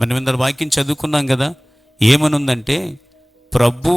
మనం ఇందరు వాక్యం చదువుకున్నాం కదా ఏమనుందంటే ప్రభు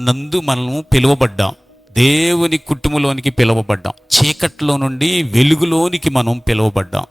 నందు మనము పిలువబడ్డాం. దేవుని కుటుంబంలోనికి పిలువబడ్డాం. చీకట్లో నుండి వెలుగులోనికి మనం పిలువబడ్డాం.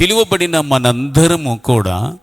పిలువబడిన మనందరము కూడా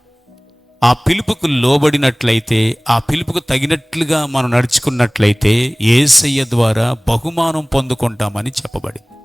ఆ పిలుపుకు లోబడినట్లయితే ఆ పిలుపుకు తగినట్లుగా మనం నడుచుకున్నట్లయితే ఏసయ్య ద్వారా బహుమానం పొందుకుంటామని చెప్పబడింది.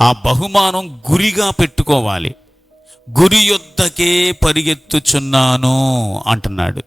ఆ బహుమానం గురిగా పెట్టుకోవాలి. గురి యొద్దకే పరిగెత్తుచున్నాను అంటున్నాడు.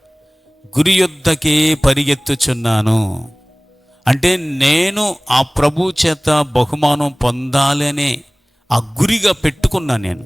గురి యొద్దకే పరిగెత్తుచున్నాను. అంటే నేను ఆ ప్రభు చేత బహుమానం పొందాలనే ఆ గురిగా పెట్టుకున్నా నేను.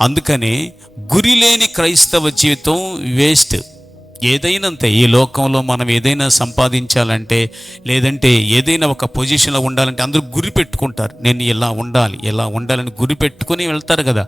అందుకని గురి లేని క్రైస్తవ జీవితం వేస్ట్. ఏదైనా ఈ లోకంలో మనం ఏదైనా సంపాదించాలంటే లేదంటే ఏదైనా ఒక పొజిషన్లో ఉండాలంటే అందరూ గురి పెట్టుకుంటారు. నేను ఇలా ఉండాలి ఇలా ఉండాలని గురి పెట్టుకుని వెళ్తారు కదా.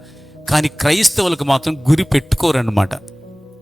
కానీ క్రైస్తవులకు మాత్రం గురి పెట్టుకోరన్నమాట.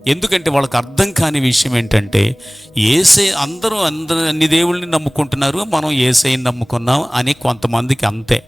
ఎందుకంటే వాళ్ళకి అర్థం కాని విషయం ఏంటంటే ఏసై అందరూ అందరూ అన్ని దేవుళ్ళని నమ్ముకుంటున్నారు మనం ఏసైని నమ్ముకున్నాం అని కొంతమందికి అంతే.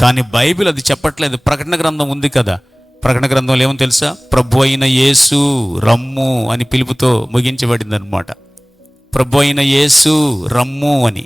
కానీ బైబిల్ అది చెప్పట్లేదు. ప్రకటన గ్రంథం ఉంది కదా. ప్రకటన గ్రంథంలో ఏమో తెలుసా? ప్రభు అయిన యేసు రమ్ము అని పిలుపుతో ముగించబడింది అనమాట ప్రభు అయిన యేసు రమ్ము అని.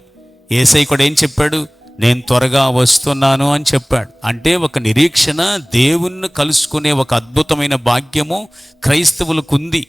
ఏసై కూడా ఏం చెప్పాడు? నేను త్వరగా వస్తున్నాను అని చెప్పాడు. అంటే ఒక నిరీక్షణ దేవుణ్ణి కలుసుకునే ఒక అద్భుతమైన భాగ్యము క్రైస్తవులకు ఉంది.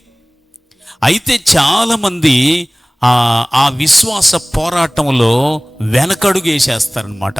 అయితే చాలామంది ఆ విశ్వాస పోరాటంలో వెనకడుగేసేస్తారనమాట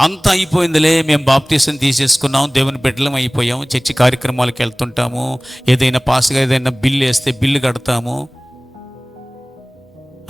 అంత అయిపోయిందిలే మేము బాప్తీసం తీసేసుకున్నాం దేవుని బిడ్డలం అయిపోయాం చర్చి కార్యక్రమాలకు వెళ్తుంటాము ఏదైనా పాస్గా ఏదైనా బిల్లు వేస్తే బిల్లు కడతాము.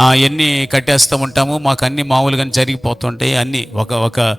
అవన్నీ కట్టేస్తూ ఉంటాము మాకు అన్ని మామూలుగా జరిగిపోతుంటాయి అన్నీ ఒక ఒక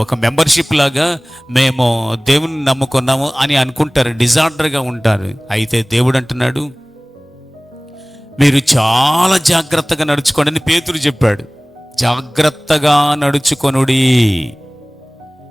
ఒక మెంబర్షిప్ లాగా మేము దేవుని నమ్ముకున్నాము అని అనుకుంటారు డిజార్డర్గా ఉంటారు. అయితే దేవుడు అంటున్నాడు మీరు చాలా జాగ్రత్తగా నడుచుకోండి అని పేతురు చెప్పాడు. జాగ్రత్తగా నడుచుకొనుడి.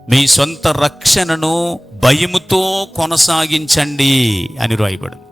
మీ సొంత రక్షణను భయముతో కొనసాగించండి అని రాయబడింది.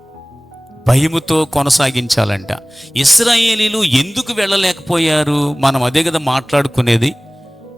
భయముతో కొనసాగించాలంట. ఇస్రాయేలీలు ఎందుకు వెళ్ళలేకపోయారు? మనం అదే కదా మాట్లాడుకునేది.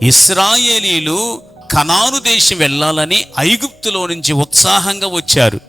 ఇస్రాయేలీలు కనాను దేశం వెళ్ళాలని ఐగుప్తులో నుంచి ఉత్సాహంగా వచ్చారు.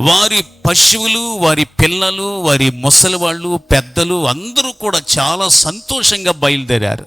వారి పశువులు వారి పిల్లలు వారి ముసలి వాళ్ళు పెద్దలు అందరూ కూడా చాలా సంతోషంగా బయలుదేరారు.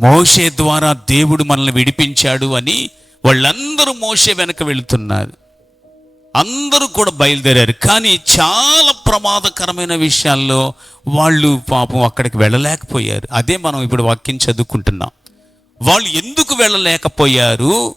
మోషే ద్వారా దేవుడు మనల్ని విడిపించాడు అని వాళ్ళందరూ మోషే వెనక వెళుతున్నారు. అందరూ కూడా బయలుదేరారు. కానీ చాలా ప్రమాదకరమైన విషయాల్లో వాళ్ళు పాపం అక్కడికి వెళ్ళలేకపోయారు. అదే మనం ఇప్పుడు వాక్యం చదువుకుంటున్నాం. వాళ్ళు ఎందుకు వెళ్ళలేకపోయారు?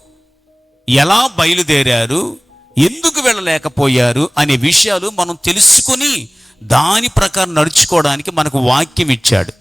ఎలా బయలుదేరారు? ఎందుకు వెళ్ళలేకపోయారు? అనే విషయాలు మనం తెలుసుకుని దాని ప్రకారం నడుచుకోవడానికి మనకు వాక్యం ఇచ్చాడు.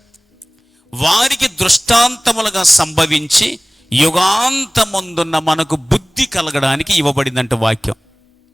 వారికి దృష్టాంతములుగా సంభవించి యుగాంతముందున్న మనకు బుద్ధి కలగడానికి ఇవ్వబడిందంట వాక్యం.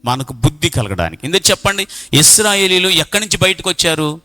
మనకు బుద్ధి కలగడానికి. ఎందుకు చెప్పండి? ఇస్రాయేలీలు ఎక్కడి నుంచి బయటకు వచ్చారు?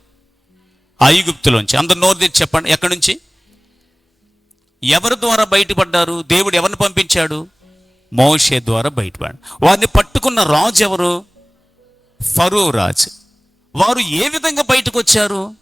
ఐగుప్తులోంచి. అందరు నోరు చెప్పండి. ఎక్కడి నుంచి? ఎవరి ద్వారా బయటపడ్డారు? దేవుడు ఎవరిని పంపించాడు? మోషే ద్వారా బయటపడాడు వారిని పట్టుకున్న రాజు ఎవరు? ఫరో రాజు. వారు ఏ విధంగా బయటకు వచ్చారు?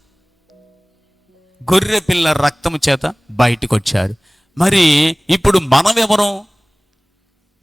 గొర్రె పిల్ల రక్తము చేత బయటకు వచ్చారు. మరి ఇప్పుడు మనం ఎవరం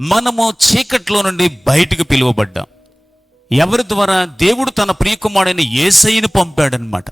మనము చీకట్లో నుండి బయటకు పిలువబడ్డాం. ఎవరి ద్వారా? దేవుడు తన ప్రియకుమారుడైన ఏసైని పంపాడనమాట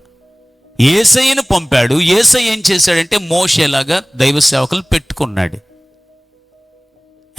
ఏసయ్యను పంపాడు. ఏసై ఏం చేశాడంటే మోసేలాగా దైవ సేవకులు పెట్టుకున్నాడు.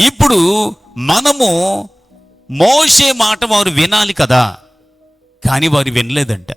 ఇప్పుడు మనము మోషే మాట వారు వినాలి కదా? కానీ వారు వినలేదంట.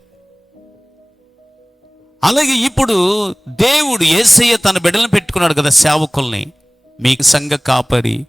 అలాగే ఇప్పుడు దేవుడు ఏసయ్య తన బిడ్డలను పెట్టుకున్నాడు కదా సేవకుల్ని. మీకు సంఘ కాపరి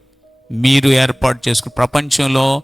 మీరు ఏర్పాటు చేసుకుని ప్రపంచంలో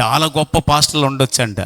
చాలా గొప్ప పాస్టర్లు ఉండొచ్చంట.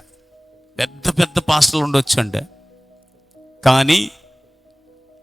పెద్ద పెద్ద పాస్టర్లు ఉండొచ్చంట. కానీ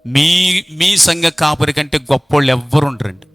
మీ మీ సంఘ కాపరి కంటే గొప్పోళ్ళు ఎవ్వరు ఉండరండి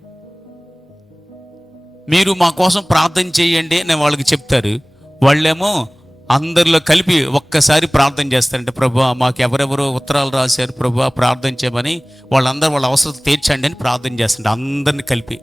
మీరు మా కోసం ప్రార్థన చేయండి అని వాళ్ళకి చెప్తారు. వాళ్ళేమో అందరిలో కలిపి ఒక్కసారి ప్రార్థన చేస్తారంటే. ప్రభు మాకు ఎవరెవరో ఉత్తరాలు రాశారు. ప్రభు ప్రార్థన చేయమని వాళ్ళందరూ వాళ్ళ అవసరం తీర్చండి అని ప్రార్థన చేస్తుంటే అందరిని కలిపి.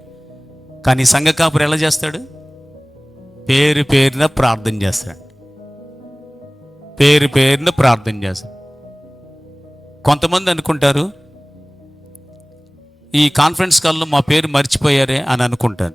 కానీ సంఘ కాపురు ఎలా చేస్తాడు? పేరు పేరున ప్రార్థన చేస్తాడు. పేరు పేరున ప్రార్థన చేస్తాడు. కొంతమంది అనుకుంటారు ఈ కాన్ఫరెన్స్ కాల్లో మా పేరు మర్చిపోయారే అని అనుకుంటాను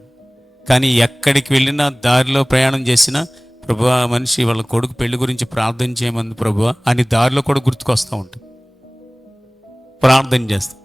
కానీ ఎక్కడికి వెళ్ళినా దారిలో ప్రయాణం చేసినా ప్రభు మనిషి వాళ్ళ కొడుకు పెళ్ళి గురించి ప్రార్థన చేయమంది ప్రభు అని దారిలో కూడా గుర్తుకొస్తూ ఉంటుంది ప్రార్థన చేస్తాం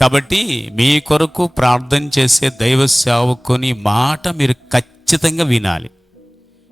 కాబట్టి మీ కొరకు ప్రార్థన చేసే దైవ సేవకుని మాట మీరు ఖచ్చితంగా వినాలి.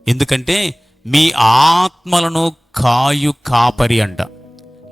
ఎందుకంటే మీ ఆత్మలను కాయు కాపరి అంట.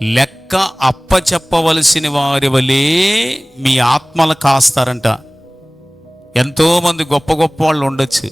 లెక్క అప్పచెప్పవలసిన వారి వలే మీ ఆత్మలు కాస్తారంట. ఎంతోమంది గొప్ప గొప్ప వాళ్ళు ఉండొచ్చు.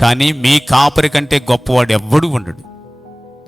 కానీ మీ కాపరి కంటే గొప్పవాడు ఎవ్వడు ఉండడు.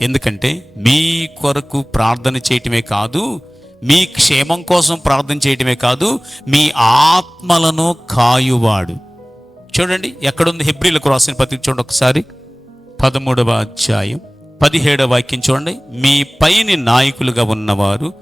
ఎందుకంటే మీ కొరకు ప్రార్థన చేయటమే కాదు మీ క్షేమం కోసం ప్రార్థన చేయటమే కాదు మీ ఆత్మలను కాయువాడు. చూడండి ఎక్కడుంది హెబ్రిలకు రాసిన పత్రిక చూడండి ఒకసారి. పదమూడవ అధ్యాయం పదిహేడవ వాక్యం చూడండి. మీ పైని నాయకులుగా ఉన్నవారు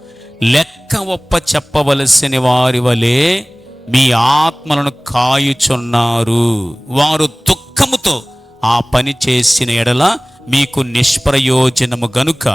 లెక్క ఒప్ప చెప్పవలసిన వారి వలె మీ ఆత్మలను కాయుచున్నారు. వారు దుఃఖముతో ఆ పని చేసిన ఎడల మీకు నిష్ప్రయోజనము గనుక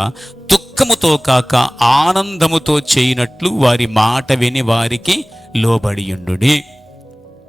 దుఃఖముతో కాక ఆనందముతో చేయనట్లు వారి మాట విని వారికి లోబడియుండు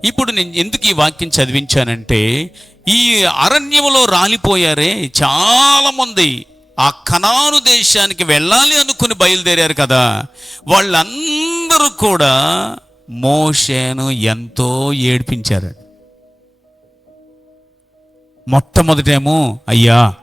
ఇప్పుడు నేను ఎందుకు ఈ వాక్యం చదివించానంటే ఈ అరణ్యములో రాలిపోయారే చాలా మంది ఆ కనాను దేశానికి వెళ్ళాలి అనుకుని బయలుదేరారు కదా. వాళ్ళందరూ కూడా మోషేను ఎంతో ఏడ్పించారు. మొట్టమొదటేమో అయ్యా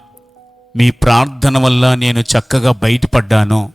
మీ ప్రార్థన వల్ల నేను చక్కగా బయటపడ్డాను.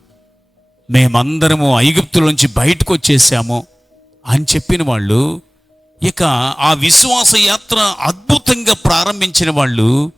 మేమందరము ఐగుప్తులోంచి బయటకు వచ్చేసాము అని చెప్పిన వాళ్ళు ఇక ఆ విశ్వాస యాత్ర అద్భుతంగా ప్రారంభించిన వాళ్ళు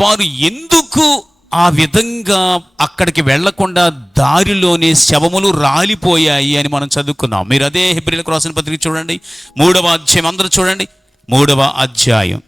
వారు ఎందుకు ఆ విధంగా అక్కడికి వెళ్ళకుండా దారిలోనే శవములు రాలిపోయాయి అని మనం చదువుకున్నాం. మీరు అదే హిబ్రిల్ క్రాసిన పత్రిక చూడండి. మూడవ అధ్యాయం అందరూ చూడండి. మూడవ అధ్యాయం.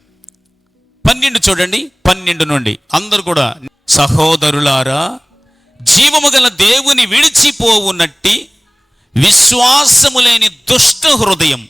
పన్నెండు చూడండి పన్నెండు నుండి. అందరు కూడా సహోదరులారా జీవము గల దేవుని విడిచిపోవునట్టి విశ్వాసము లేని దుష్ట హృదయం.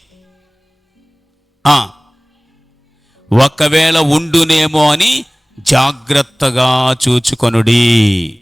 ఒకవేళ ఉండునేమో అని జాగ్రత్తగా చూచుకొనుడి.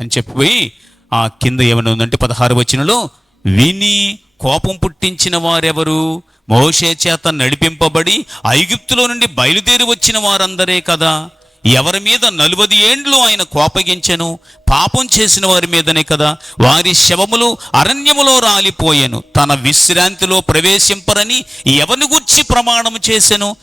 అని చెప్పిపోయి ఆ కింద ఏమైనా ఉందంటే పదహారు వచ్చినలో విని కోపం పుట్టించిన వారెవరు? మోషే చేత నడిపింపబడి ఐగుప్తులో నుండి బయలుదేరి వచ్చిన వారందరే కదా. ఎవరి మీద నలువది ఏండ్లు ఆయన కోపగించెను? పాపం చేసిన వారి మీదనే కదా. వారి శవములు అరణ్యములో రాలిపోయెను. తన విశ్రాంతిలో ప్రవేశింపరని ఎవరిని గూర్చి ప్రమాణం చేసెను?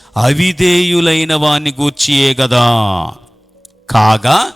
అవిధేయులైన వాని గూర్చియే కదా కాగా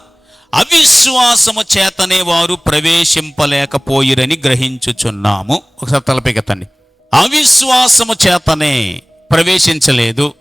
అవిశ్వాసము చేతనే వారు ప్రవేశింపలేకపోయిరని గ్రహించుచున్నాము. ఒకసారి తలపెగతండి అవిశ్వాసము చేతనే ప్రవేశించలేదు.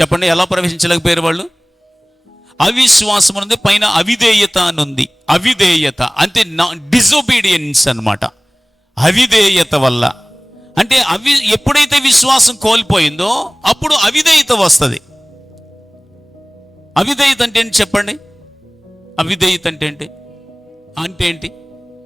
చెప్పండి ఎలా ప్రవేశించలేకపోయారు వాళ్ళు? అవిశ్వాసం ఉంది పైన అవిధేయత అని ఉంది అవిధేయత అంటే నా డిజొబీడియన్స్ అన్నమాట. అవిధేయత వల్ల. అంటే అవి ఎప్పుడైతే విశ్వాసం కోల్పోయిందో అప్పుడు అవిధేయత వస్తుంది. అవిధేయత అంటే ఏంటి చెప్పండి? అవిధేయత అంటే ఏంటి? అంటే ఏంటి?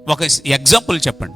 ఒక ఎగ్జాంపుల్ చెప్పండి.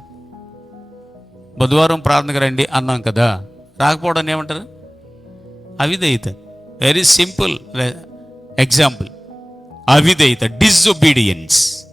బుధవారం ప్రార్థనకు రండి అన్నాం కదా రాకపోవడం ఏమంటారు? అవిధేయత. వెరీ సింపుల్ ఎగ్జాంపుల్ అవిధేయత డిజొబీడియన్స్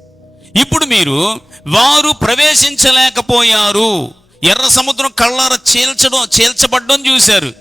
ఇప్పుడు మీరు వారు ప్రవేశించలేకపోయారు. ఎర్ర సముద్రం కళ్ళార చీల్చడం చీల్చబడ్డం చూశారు.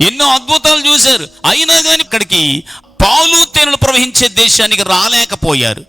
ఎన్నో అద్భుతాలు చూశారు. అయినా కానీ ఇక్కడికి పాలు తేనెలు ప్రవహించే దేశానికి రాలేకపోయారు.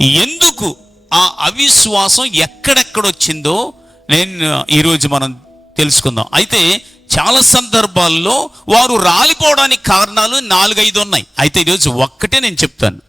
ఎందుకు? ఆ అవిశ్వాసం ఎక్కడెక్కడొచ్చిందో నేను ఈరోజు మనం తెలుసుకుందాం. అయితే చాలా సందర్భాల్లో వారు రాలిపోవడానికి కారణాలు నాలుగైదు ఉన్నాయి. అయితే ఈరోజు ఒక్కటే నేను చెప్తాను.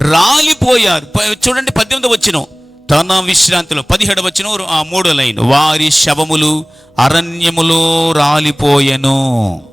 రాలిపోయారు. చూడండి పద్దెనిమిది వచ్చిన తన విశ్రాంతిలో పదిహేడు వచ్చిన ఆ మూడో లైన్. వారి శవములు అరణ్యములో రాలిపోయెను.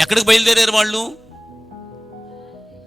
ఎక్కడికి బయలుదేరారు వాళ్ళు?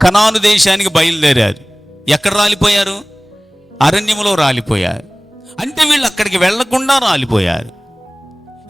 కనాను దేశానికి బయలుదేరారు. ఎక్కడ రాలిపోయారు? అరణ్యములో రాలిపోయారు. అంటే వీళ్ళు అక్కడికి వెళ్ళకుండా రాలిపోయారు.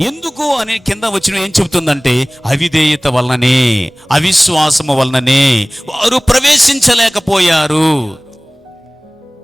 ఎందుకు అనే కింద వచ్చిన ఏం చెబుతుందంటే అవిధేయత వలననే అవిశ్వాసము వలననే వారు ప్రవేశించలేకపోయారు.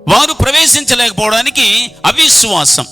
వారు ప్రవేశించలేకపోవడానికి అవిశ్వాసం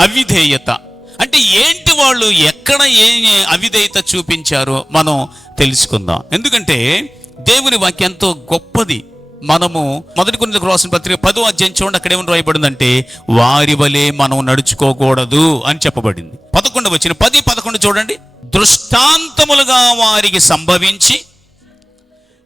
అవిధేయత. అంటే ఏంటి వాళ్ళు ఎక్కడ ఏ అవిధేయత చూపించారో మనం తెలుసుకుందాం. ఎందుకంటే దేవుని వాక్యం ఎంతో గొప్పది. మనము మొదటి కొన్ని రాసిన పత్రిక పదో అధ్యాయం చూడండి అక్కడ ఏమని రాయబడిందంటే వారి వలె మనం నడుచుకోకూడదు అని చెప్పబడింది. పదకొండు వచ్చిన పది పదకొండు చూడండి. దృష్టాంతములుగా వారికి సంభవించి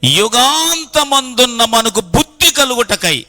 యుగాంతమందున్న మనకు బుద్ధి కలుగుటకై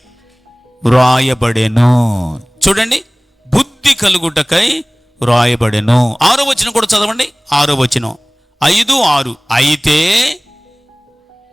వ్రాయబడెను చూడండి. బుద్ధి కలుగుటకై వ్రాయబడెను ఆరో వచనం కూడా చదవండి. ఆరో వచనం. ఐదు ఆరు. అయితే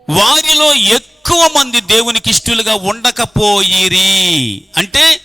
వారిలో ఎక్కువ మంది దేవునికి ఇష్టలుగా ఉండకపోయిరి. అంటే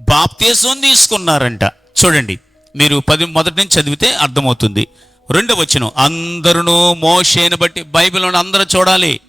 బాప్తీసం తీసుకున్నారంట. చూడండి మీరు పది మొదటి నుంచి చదివితే అర్థమవుతుంది. రెండవ వచనం అందరూ మోషేను బట్టి బైబిల్లోని అందరూ చూడాలి.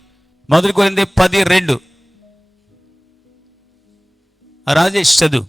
మొదటి కొరింది పది రెండు రాజేష్ చదువు.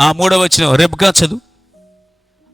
ఆ మూడవ వచనం రెబ్గా చదువు.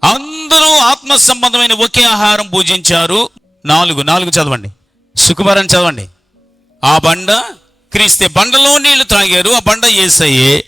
అందరూ ఆత్మ సంబంధమైన ఒకే ఆహారం పూజించారు. నాలుగు నాలుగు చదవండి. సుకుమారం చదవండి. ఆ బండ క్రీస్తే బండలో నీళ్ళు త్రాగారు ఆ బండ ఏసయ్యే.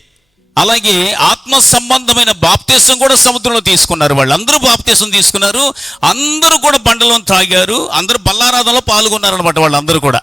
అలాగే ఆత్మ సంబంధమైన బాప్తీసం కూడా సముద్రంలో తీసుకున్నారు వాళ్ళందరూ బాప్తీసం తీసుకున్నారు. అందరూ కూడా బండలో త్రాగారు. అందరూ బల్లారాధనలో పాల్గొన్నారు అనమాట వాళ్ళందరూ కూడా.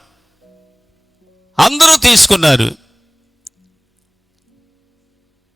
అందరూ తీసుకున్నారు.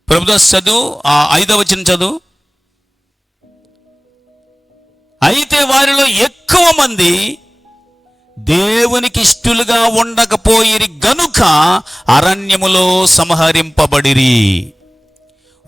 ప్రభుదాస్ చదువు ఆ ఐదవ వచ్చిన చదువు. అయితే వారిలో ఎక్కువ మంది దేవునికి ఇష్టలుగా ఉండకపోయిరి గనుక అరణ్యములో సంహరింపబడిరి.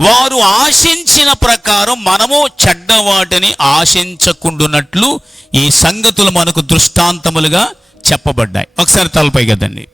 వారు ఆశించిన ప్రకారం మనము చెడ్డవాటిని ఆశించకుండునట్లు ఈ సంగతులు మనకు దృష్టాంతములుగా చెప్పబడ్డాయి. ఒకసారి తలపై కదండి.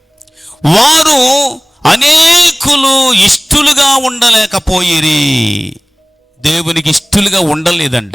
వారు అనేకులు ఇష్టలుగా ఉండలేకపోయిరి. దేవునికి ఇష్టలుగా ఉండలేదంట.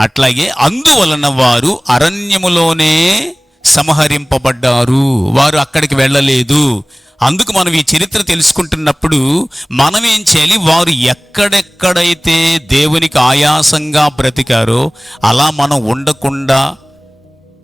అట్లాగే అందువలన వారు అరణ్యములోనే సంహరింపబడ్డారు. వారు అక్కడికి వెళ్ళలేదు. అందుకు మనం ఈ చరిత్ర తెలుసుకుంటున్నప్పుడు మనం ఏం చేయాలి? వారు ఎక్కడెక్కడైతే దేవునికి ఆయాసంగా బ్రతికారో అలా మనం ఉండకుండా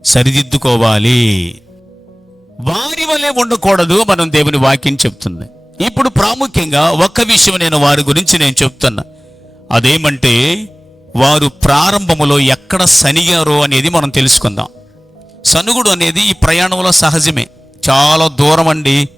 సరిదిద్దుకోవాలి. వారి వలె ఉండకూడదు మనం దేవుని వాక్యం చెప్తుంది. ఇప్పుడు ప్రాముఖ్యంగా ఒక్క విషయం నేను వారి గురించి నేను చెప్తున్నా. అదేమంటే వారు ప్రారంభములో ఎక్కడ సనిగారో అనేది మనం తెలుసుకుందాం. సనుగుడు అనేది ఈ ప్రయాణంలో సహజమే. చాలా దూరం అండి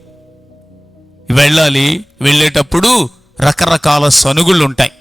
వెళ్ళాలి. వెళ్ళేటప్పుడు రకరకాల సనుగుళ్ళు ఉంటాయి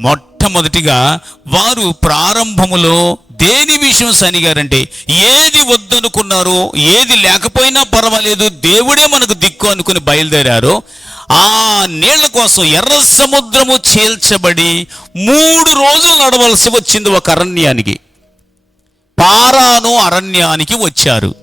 మొట్టమొదటిగా వారు ప్రారంభములో దేని విషయం సనిగారంటే ఏది వద్దనుకున్నారో ఏది లేకపోయినా పర్వాలేదు దేవుడే మనకు దిక్కు అనుకుని బయలుదేరారో ఆ నీళ్ళ కోసం ఎర్ర సముద్రము చీల్చబడి మూడు రోజులు నడవలసి వచ్చింది ఒక అరణ్యానికి. పారాను అరణ్యానికి వచ్చారు.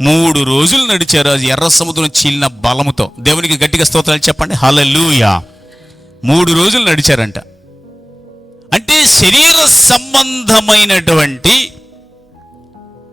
మూడు రోజులు నడిచారు అది ఎర్ర సముద్రం చీలిన బలముతో. దేవునికి గట్టిగా స్తోత్రాలు చెప్పండి. హలలుయా మూడు రోజులు నడిచారంట. అంటే శరీర సంబంధమైనటువంటి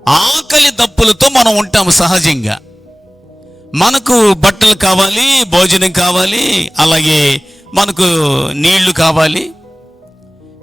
ఆకలి దప్పులతో మనం ఉంటాము సహజంగా. మనకు బట్టలు కావాలి భోజనం కావాలి అలాగే మనకు నీళ్ళు కావాలి.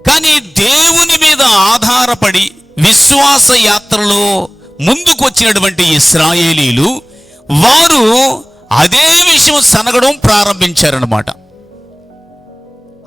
కానీ దేవుని మీద ఆధారపడి విశ్వాస యాత్రలో ముందుకొచ్చినటువంటి ఇస్రాయేలీలు వారు అదే విషయం సనగడం ప్రారంభించారనమాట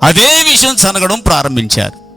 అదే విషయం సనగడం ప్రారంభించారు.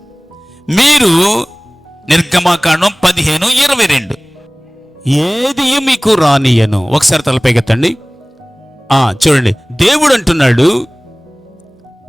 మీరు నిర్గమాకాండం పదిహేను ఇరవై రెండు. ఏది మీకు రానియను? ఒకసారి తలపైకెత్తండి చూడండి. దేవుడు అంటున్నాడు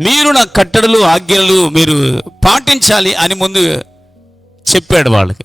మీరు నా కట్టడలు ఆజ్ఞలు మీరు పాటించాలి అని ముందు చెప్పాడు వాళ్ళకి.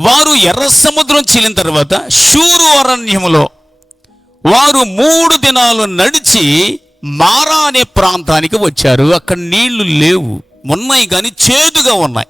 వారు ఎర్ర సముద్రం చీలిన తర్వాత షూరు అరణ్యములో వారు మూడు దినాలు నడిచి మారా అనే ప్రాంతానికి వచ్చారు. అక్కడ నీళ్ళు లేవు. ఉన్నాయి కానీ చేదుగా ఉన్నాయి.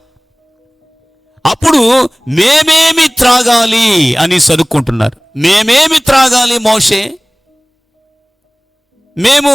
అప్పుడు మేమేమి త్రాగాలి అని సరుక్కుంటున్నారు మేమేమి త్రాగాలి మోషే? మేము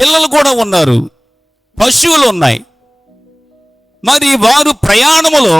పిల్లలు కూడా ఉన్నారు పశువులు ఉన్నాయి. మరి వారు ప్రయాణములో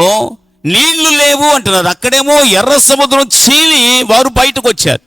నీళ్ళు లేవు అంటున్నారు. అక్కడేమో ఎర్ర సముద్రం చీలి వారు బయటకు వచ్చారు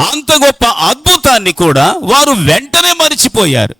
అంత గొప్ప అద్భుతాన్ని కూడా వారు వెంటనే మరిచిపోయారు.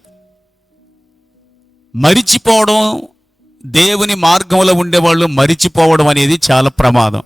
మరిచిపోవడం దేవుని మార్గంలో ఉండేవాళ్ళు మరిచిపోవడం అనేది చాలా ప్రమాదం.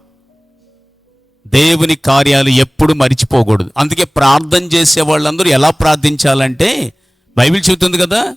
దేవుని కార్యాలు ఎప్పుడు మరిచిపోకూడదు. అందుకే ప్రార్థన చేసే వాళ్ళందరూ ఎలా ప్రార్థించాలంటే బైబిల్ చెబుతుంది కదా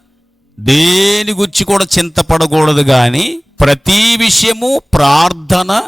దేని గురించి కూడా చింతపడకూడదు కానీ ప్రతి విషయము ప్రార్థన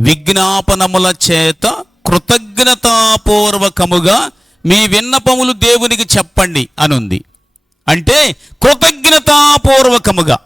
విజ్ఞాపనముల చేత కృతజ్ఞతాపూర్వకముగా మీ విన్నపములు దేవునికి చెప్పండి అనుంది. అంటే కృతజ్ఞతాపూర్వకముగా.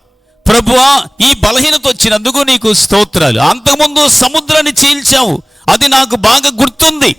ప్రభువా ఈ బలహీనత వచ్చినందుకు నీకు స్తోత్రాలు. అంతకుముందు సముద్రాన్ని చీల్చావు. అది నాకు బాగా గుర్తుంది.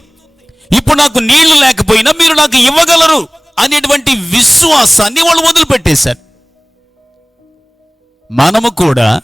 ఇప్పుడు నాకు నీళ్ళు లేకపోయినా మీరు నాకు ఇవ్వగలరు అనేటువంటి విశ్వాసాన్ని వాళ్ళు వదిలిపెట్టేశారు. మనము కూడా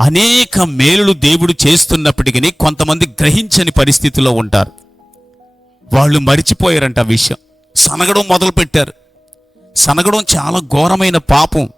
అనేక మేలులు దేవుడు చేస్తున్నప్పటికీ కొంతమంది గ్రహించని పరిస్థితిలో ఉంటారు. వాళ్ళు మరిచిపోయారంట ఆ విషయం. సనగడం మొదలుపెట్టారు. సనగడం చాలా ఘోరమైన పాపం.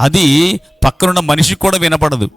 అది పక్కనున్న మనిషికి కూడా వినపడదు.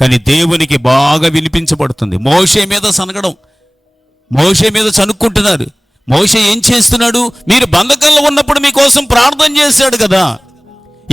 కానీ దేవునికి బాగా వినిపించబడుతుంది. మోషే మీద సనగడం. మోషే మీద చనుక్కుంటున్నారు. మోషే ఏం చేస్తున్నాడు? మీరు బంధకంలో ఉన్నప్పుడు మీకోసం ప్రార్థన చేశాడు కదా.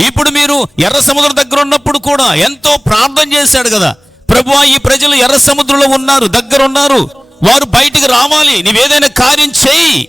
ఇప్పుడు మీరు ఎర్ర సముద్రం దగ్గర ఉన్నప్పుడు కూడా ఎంతో ప్రార్థన చేశాడు కదా. ప్రభు ఈ ప్రజలు ఎర్ర సముద్రంలో ఉన్నారు దగ్గర ఉన్నారు. వారు బయటికి రావాలి. నీవేదైనా కార్యం చేయి.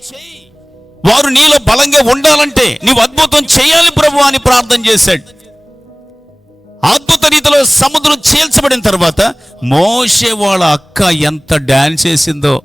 వారు నీలో బలంగా ఉండాలంటే నీవు అద్భుతం చేయాలి ప్రభు అని ప్రార్థన చేశాడు. అద్భుత రీతిలో సముద్రం చీల్చబడిన తర్వాత మోషే వాళ్ళ అక్క ఎంత డాన్స్ చేసిందో.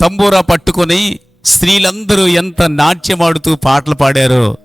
తంబూరా పట్టుకొని స్త్రీలందరూ ఎంత నాట్యమాడుతూ పాటలు పాడారో.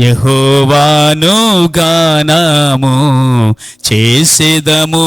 యహోవాను గానము చేసేదము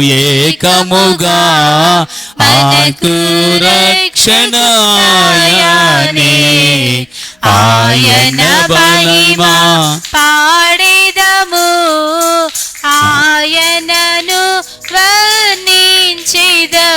ఏకముగా. ఆకు రక్షణాయనే. ఆయన బలమా. పాడేదము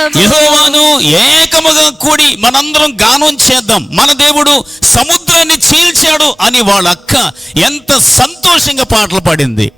యహోవాను ఏకముగా కూడి మనందరం గానం చేద్దాం. మన దేవుడు సముద్రాన్ని చీల్చాడు అని వాళ్ళ అక్క ఎంత సంతోషంగా పాటలు పాడింది.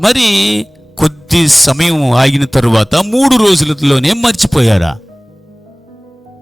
మరి కొద్ది సమయం ఆగిన తరువాత మూడు రోజులలోనే మర్చిపోయారా?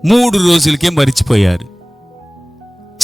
మూడు రోజులకే మరిచిపోయారు.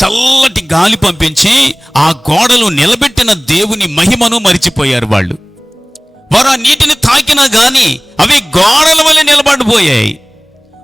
చల్లటి గాలి పంపించి ఆ గోడలు నిలబెట్టిన దేవుని మహిమను మరిచిపోయారు వాళ్ళు. వారు ఆ నీటిని తాకినా కానీ అవి గోడల వల్ల నిలబడిపోయాయి.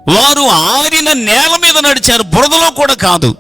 వారు ఆరిన నేల మీద నడిచారు. బురదలో కూడా కాదు.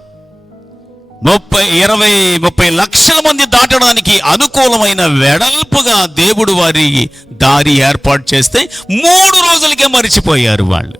ముప్పై ఇరవై ముప్పై లక్షల మంది దాటడానికి అనుకూలమైన వెడల్పుగా దేవుడు వారి దారి ఏర్పాటు చేస్తే మూడు రోజులకే మరిచిపోయారు వాళ్ళు.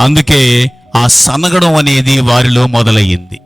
అందుకే ఆ సనగడం అనేది వారిలో మొదలయ్యింది.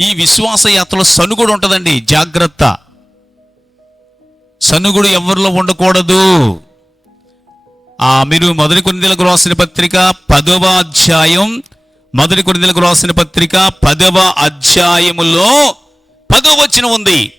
ఈ విశ్వాస యాత్రలో సనుగుడు ఉంటుందండి. జాగ్రత్త. సనుగుడు ఎవరిలో ఉండకూడదు. ఆ మీరు మొదటి కొన్నిలకు రాసిన పత్రిక పదవ అధ్యాయం మొదటి కొన్నిలకు రాసిన పత్రిక పదవ అధ్యాయములో పదవ వచనం ఉంది.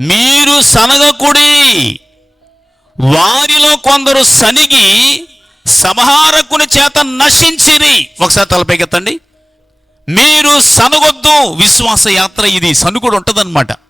మీరు సనగకుడి వారిలో కొందరు సనిగి సంహారకుని చేత నశించిరి. ఒకసారి తలపైకెత్తండి మీరు సనగొద్దు. విశ్వాస యాత్ర ఇది. సనుగుడు ఉంటుందన్నమాట.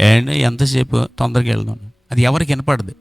అండ్ ఎంతసేపు తొందరగా వెళ్దాం. అది ఎవరికి వినపడదు.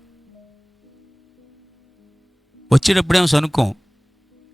వచ్చేటప్పుడేమో సనుక్కోం.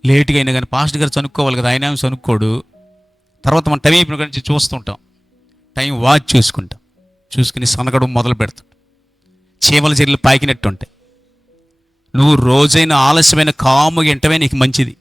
లేట్గా అయినా కానీ పాస్ట్ గారు చనుక్కోవాలి కదా ఆయన ఏమి చనుక్కోడు తర్వాత మనం టైం అయిపోయిన నుంచి చూస్తుంటాం. టైం వాచ్ చూసుకుంటాం. చూసుకుని సనగడం మొదలు పెడతాం. చీమల చర్యలు పాకినట్టు ఉంటాయి. నువ్వు రోజైన ఆలస్యమైన కాముగా ఎంటమే నీకు మంచిది.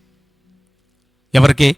ఎవరికి?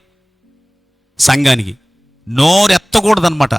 సంఘానికి. నోరెత్తకూడదన్నమాట.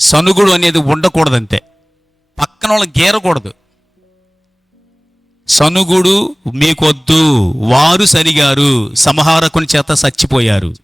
సనుగుడు అనేది ఉండకూడదంతే. పక్కన వాళ్ళు గీరకూడదు. సనుగుడు మీకొద్దు వారు సరిగారు సంహారకుని చేత చచ్చిపోయారు.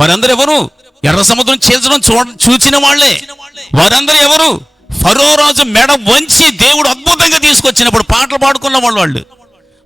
వారందరూ ఎవరు? ఎర్ర సముద్రం చేర్చడం చూడ చూచిన వాళ్ళే. వారందరూ ఎవరు? ఫరోరాజు మెడ వంచి దేవుడు అద్భుతంగా తీసుకొచ్చినప్పుడు పాటలు పాడుకున్న వాళ్ళు వాళ్ళు.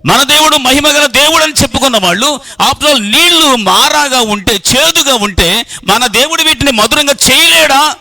మన దేవుడు మహిమగల దేవుడు అని చెప్పుకున్న వాళ్ళు ఆఫ్టర్ నీళ్ళు మారాగా ఉంటే చేదుగా ఉంటే మన దేవుడు వీటిని మధురంగా చేయలేడా?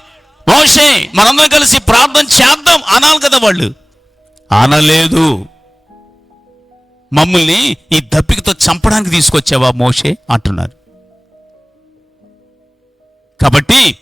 మోషే మనందరం కలిసి ప్రార్థన చేద్దాం అనాలి కదా వాళ్ళు. అనలేదు. మమ్మల్ని ఈ దప్పికతో చంపడానికి తీసుకొచ్చావా మోషే? అంటున్నారు. కాబట్టి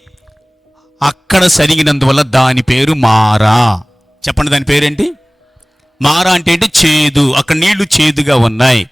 అక్కడ సరిగినందువల్ల దాని పేరు మారా. చెప్పండి దాని పేరేంటి? మారా అంటే ఏంటి? చేదు. అక్కడ నీళ్ళు చేదుగా ఉన్నాయి.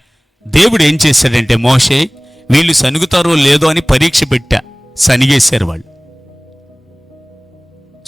దేవుడు ఏం చేశాడంటే మోషే వీళ్ళు సనుగుతారో లేదో అని పరీక్ష పెట్టా. సనిగేశారు వాళ్ళు.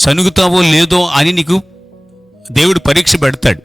సనుగుతావో లేదో అని నీకు దేవుడు పరీక్ష పెడతాడు.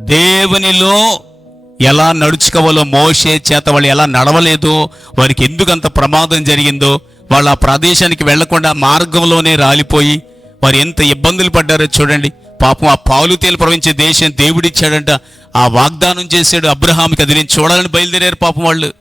దేవునిలో ఎలా నడుచుకోవాలో మోసే చేత వాళ్ళు ఎలా నడవలేదో వారికి ఎందుకు అంత ప్రమాదం జరిగిందో వాళ్ళు ఆ ప్రదేశానికి వెళ్ళకుండా మార్గంలోనే రాలిపోయి వారు ఎంత ఇబ్బందులు పడ్డారో చూడండి. పాపం ఆ పాలు తేలు ప్రవహించే దేశం దేవుడిచ్చాడంట. ఆ వాగ్దానం చేశాడు అబ్రహాంకి అది నేను చూడాలని బయలుదేరారు పాపం వాళ్ళు.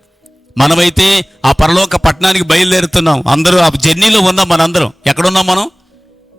మనమైతే ఆ పరలోక పట్టణానికి బయలుదేరుతున్నాం. అందరూ ఆ జర్నీలో ఉన్నాం మనందరం. ఎక్కడున్నాం మనం?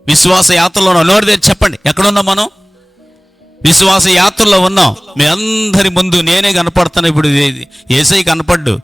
విశ్వాస యాత్రలో ఉన్నాం నోటి చెప్పండి. ఎక్కడున్నాం మనం? విశ్వాస యాత్రలో ఉన్నాం. మీ అందరి ముందు నేనే కనపడుతాను. ఇప్పుడు ఏ- ఏసై కనపడ్డు.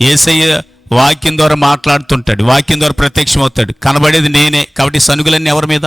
ఏసయ్య వాక్యం ద్వారా మాట్లాడుతుంటాడు. వాక్యం ద్వారా ప్రత్యక్షం అవుతాడు కనబడేది నేనే. కాబట్టి సనుగులన్నీ ఎవరి మీద?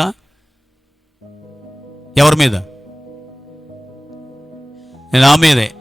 ఎవరి మీద? నా మీదే.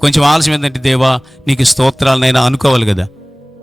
కొంచెం ఆలస్యం ఏంటంటే దేవా నీకు స్తోత్రాలనైనా అనుకోవాలి కదా.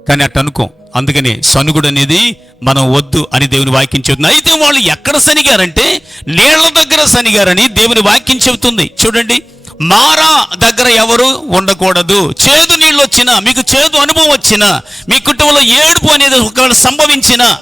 కానీ అట్ట అనుకోం. అందుకని సనుగుడు అనేది మనం వద్దు అని దేవుని వాక్యం చెబుతుంది. అయితే వాళ్ళు ఎక్కడ సనిగారంటే నీళ్ళ దగ్గర సనిగారని దేవుని వాక్యం చెబుతుంది. చూడండి మారా దగ్గర ఎవరు ఉండకూడదు. చేదు నీళ్ళు వచ్చినా మీకు చేదు అనుభవం వచ్చినా మీ కుటుంబంలో ఏడుపు అనేది ఒకవేళ సంభవించినా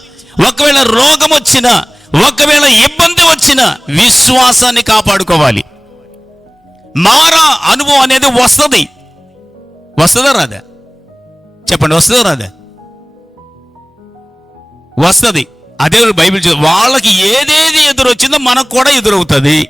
ఒకవేళ రోగం వచ్చినా ఒకవేళ ఇబ్బంది వచ్చినా విశ్వాసాన్ని కాపాడుకోవాలి. మారా అనుభవం అనేది వస్తుంది. వస్తుందా రాదా? చెప్పండి వస్తుందా రాదా? వస్తుంది. అదే బైబిల్ వాళ్ళకి ఏదేది ఎదురొచ్చిందో మనకు కూడా ఎదురవుతుంది.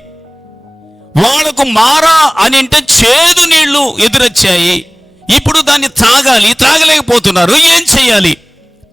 వాళ్ళకు మారా అని అంటే చేదు నీళ్ళు ఎదురొచ్చాయి. ఇప్పుడు దాన్ని త్రాగాలి. త్రాగలేకపోతున్నారు. ఏం చేయాలి?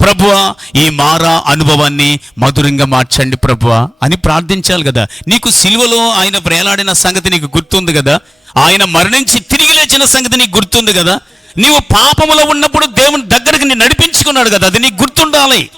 ప్రభువ ఈ మారా అనుభవాన్ని మధురంగా మార్చండి ప్రభువ అని ప్రార్థించాలి కదా. నీకు సిలువలో ఆయన వేలాడిన సంగతి నీకు గుర్తుంది కదా? ఆయన మరణించి తిరిగి లేచిన సంగతి నీకు గుర్తుంది కదా? నీవు పాపములో ఉన్నప్పుడు దేవుని దగ్గరికి నీ నడిపించుకున్నాడు కదా. అది నీకు గుర్తుండాలి.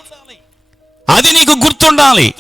అది నీకు గుర్తుండాలి.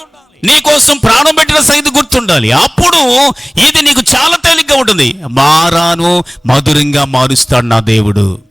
నీ కోసం ప్రాణం పెట్టిన సంగతి గుర్తుండాలి. అప్పుడు ఇది నీకు చాలా తేలిగ్గా ఉంటుంది. మారాను మధురంగా మారుస్తాడు నా దేవుడు.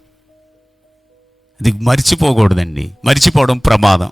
ఇది మర్చిపోకూడదండి. మర్చిపోవడం ప్రమాదం.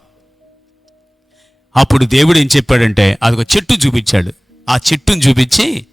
అప్పుడు దేవుడు ఏం చెప్పాడంటే అది ఒక చెట్టు చూపించాడు. ఆ చెట్టును చూపించి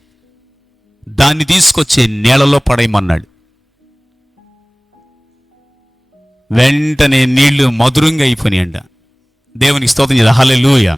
దాన్ని తీసుకొచ్చి నీళ్ళలో పడేయమన్నాడు. వెంటనే నీళ్ళు మధురంగా అయిపోయినాయంట. దేవునికి స్తోత్రం చేద్దాం. లూయ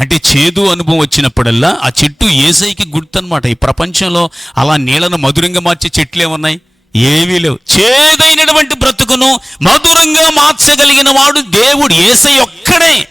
అంటే చేదు అనుభవం వచ్చినప్పుడల్లా ఆ చెట్టు ఏసైకి గుర్తు అనమాట ఈ ప్రపంచంలో అలా నీళ్ళను మధురంగా మార్చే చెట్లు ఏమున్నాయి? ఏవీ లేవు. చేదైనటువంటి బ్రతుకును మధురంగా మార్చగలిగిన వాడు దేవుడు. ఏసై ఒక్కడే.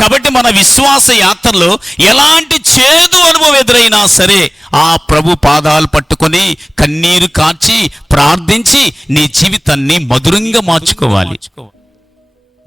కాబట్టి మన విశ్వాస యాత్రలో ఎలాంటి చేదు అనుభవం ఎదురైనా సరే ఆ ప్రభు పాదాలు పట్టుకొని కన్నీరు కార్చి ప్రార్థించి నీ జీవితాన్ని మధురంగా మార్చుకోవాలి.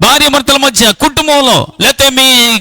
భార్యమర్తల మధ్య కుటుంబంలో లేకపోతే మీ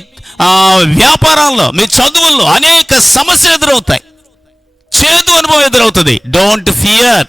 వ్యాపారాల్లో మీ చదువుల్లో అనేక సమస్యలు ఎదురవుతాయి. చేదు అనుభవం ఎదురవుతుంది. డోంట్ ఫియర్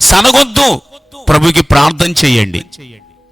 సనగొద్దు. ప్రభుకి ప్రార్థన చేయండి.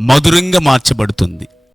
మధురంగా మార్చబడుతుంది.